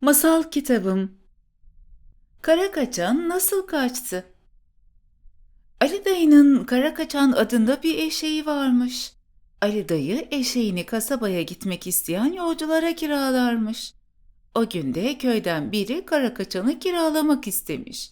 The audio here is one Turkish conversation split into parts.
Masal kitabım Kara Kaçan nasıl kaçtı? Ali dayının Kara Kaçan adında bir eşeği varmış. Ali dayı eşeğini kasabaya gitmek isteyen yolculara kiralarmış. O günde köyden biri Kara Kaçan'ı kiralamak istemiş.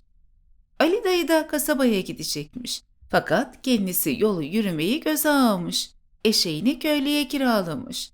Ali dayı da kasabaya gidecekmiş. Fakat kendisi yolu yürümeyi göze almış. Eşeğini köylüye kiralamış.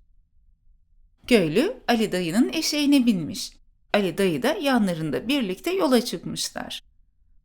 Köylü Ali dayının eşeğine binmiş. Ali dayı da yanlarında birlikte yola çıkmışlar.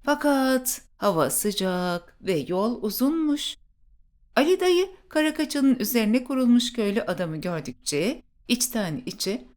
Fakat hava sıcak ve yol uzunmuş. Ali dayı Karakaçan'ın üzerine kurulmuş köylü adamı gördükçe içten içe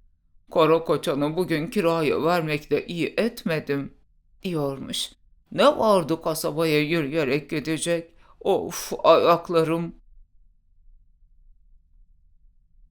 ''Kara kaçanı bugün kiraya vermekle iyi etmedim.'' diyormuş. Ne vardı kasabaya yürüyerek gidecek? Of ayaklarım.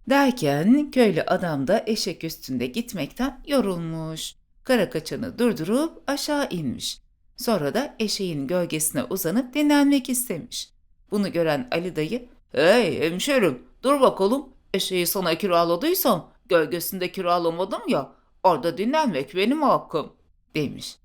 Derken köylü adam da eşek üstünde gitmekten yorulmuş. Karakaçanı durdurup aşağı inmiş. Sonra da eşeğin gölgesine uzanıp dinlenmek istemiş. Bunu gören Ali dayı, ''Hey hemşerim dur bakalım eşeği sana kiraladıysam gölgesinde kiralamadım ya orada dinlenmek benim hakkım.'' demiş.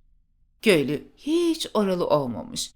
Köylü hiç oralı olmamış.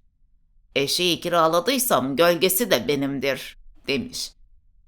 Eşeği kiraladıysam gölgesi de benimdir demiş.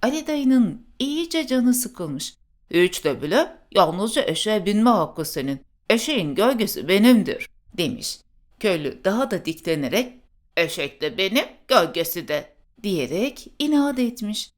Ali dayının iyice canı sıkılmış. Hiç de bile yalnızca eşeğe binme hakkı senin. Eşeğin gölgesi benimdir demiş. Köylü daha da diklenerek eşek de benim gölgesi de diyerek inat etmiş.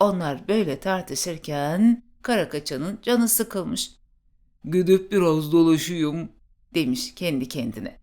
Onlar böyle tartışırken Karakaçan'ın canı sıkılmış. Gidip biraz dolaşayım demiş kendi kendine.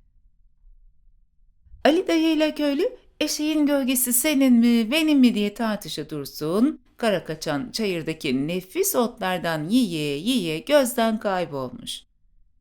Ali dayı ile köylü eşeğin gölgesi senin mi benim mi diye tartışa dursun. Karakaçan çayırdaki nefis otlardan yiye yiye gözden kaybolmuş.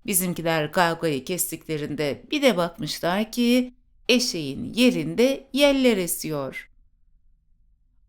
Bizimkiler kavgayı kestiklerinde bir de bakmışlar ki eşeğin yerinde yeller esiyor.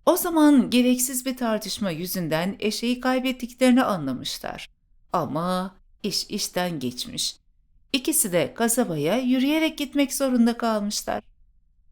O zaman gereksiz bir tartışma yüzünden eşeği kaybettiklerini anlamışlar. Ama iş işten geçmiş. İkisi de kasabaya yürüyerek gitmek zorunda kalmışlar.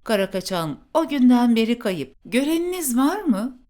Karakaçan o günden beri kayıp. Göreniniz var mı?